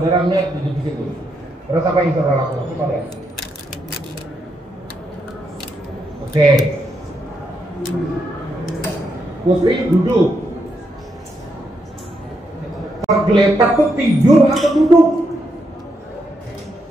Saudara lihat di di situ. Terus apa yang saudara lakukan? Oke. Putri duduk. Tergeletak tuh tidur atau duduk?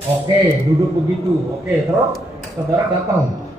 Oke, duduk begitu. Oke, terus saudara datang.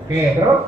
Oke, terus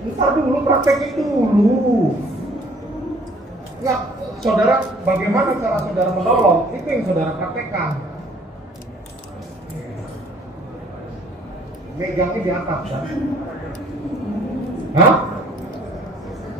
Ntar dulu praktekin dulu. Ya, saudara, bagaimana cara saudara menolong? Itu yang saudara praktekkan. Megangnya di atas, kan? Hah?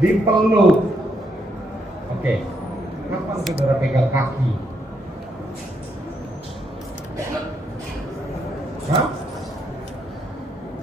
Dipeluk. Oke. Kapan saudara pegang kaki? Hah?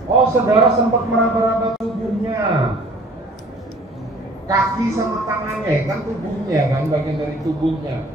Oh, saudara sempat meraba-raba. Kaki sama tangannya, kan tubuhnya kan, bagian dari tubuhnya.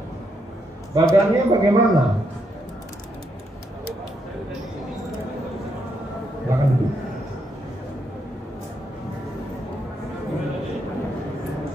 Badannya bagaimana? Silakan duduk.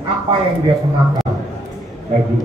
Apa yang dia kenakan? Baju.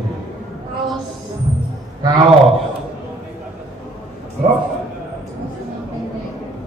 kaos Kaos. Terus?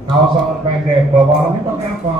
Kaos sangat pendek. Bawahannya pakai apa?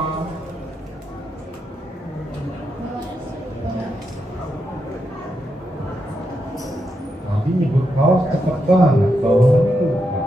Tadi nyebut kaos cepet banget. Lupa.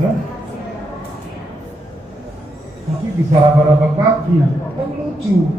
Hah? Kaki bisa raba-raba kaki, kan lucu.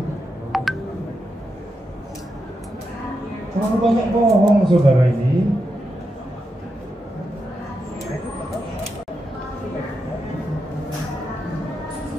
Terlalu banyak bohong saudara ini.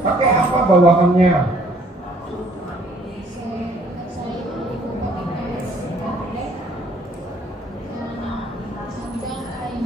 Pakai apa bawahannya? saya saya ibu pakai kaos pendek celana panjang kain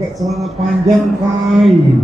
Pakai celana panjang kain.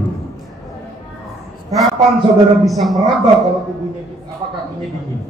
Kapan saudara bisa meraba kalau tubuhnya apa kakinya dingin?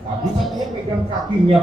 Tadi katanya pegang kakinya.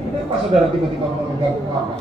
Kenapa saudara tiba-tiba kelapa?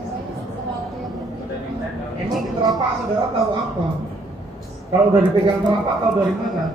sesuatu yang mungkin Emang di telapak saudara tahu apa? Kalau udah dipegang telapak tahu dari mana?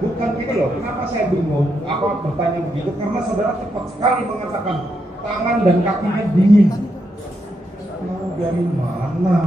Bukan itu loh, kenapa saya bingung? Apa bertanya begitu? Karena saudara cepat sekali mengatakan tangan dan kakinya dingin. Tahu dari mana?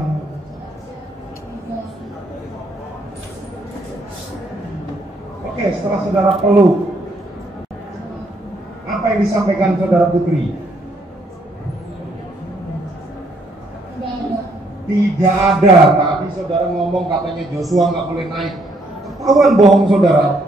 Oke, setelah saudara peluk, apa yang disampaikan saudara Putri? tidak ada. Tadi saudara ngomong katanya Joshua nggak boleh naik. Ketahuan bohong saudara.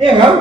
Iya kan?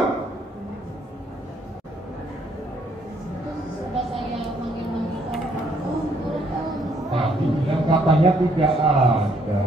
Tadi bilang katanya tidak ada.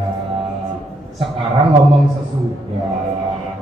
Sekarang ngomong sesudah.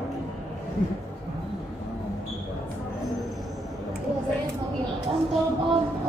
Saya om om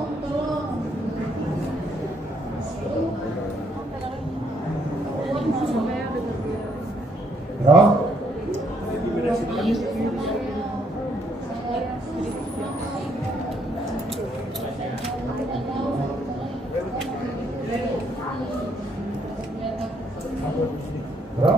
Bro, bro,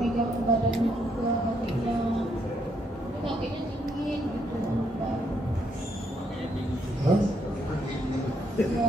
megang badannya juga kakinya dingin gitu ya itu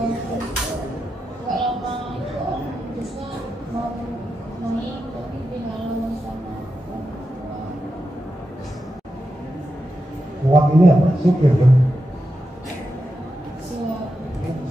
ini apa? Supir kan?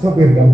Supir kan?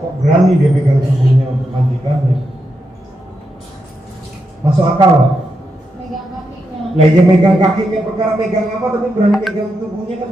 Kok berani dia pegang tubuhnya untuk majikannya? Masuk akal nggak? megang kakinya Lah dia megang kakinya perkara megang apa tapi berani megang tubuhnya kan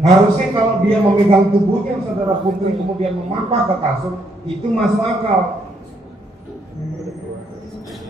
Harusnya kalau dia memegang tubuhnya saudara putri kemudian memapah ke kasur itu masuk akal.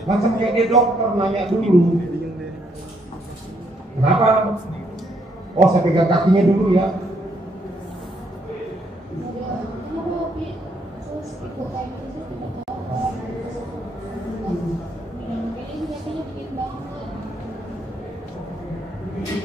Macam kayak dia dokter nanya dulu. Kenapa? Oh saya pegang kakinya dulu ya.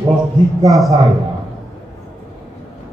logika saya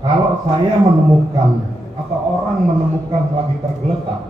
kalau saya menemukan atau orang menemukan lagi tergeletak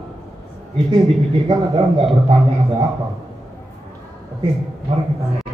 itu yang dipikirkan adalah nggak bertanya ada apa oke mari kita atas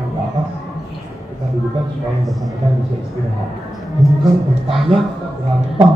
kita dudukkan supaya yang bersangkutan bisa istirahat. Bukan bertanya atau berantem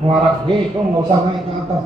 ngelarang, hei kau nggak usah naik ke atas.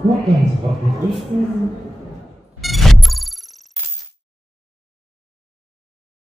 Bukan seperti itu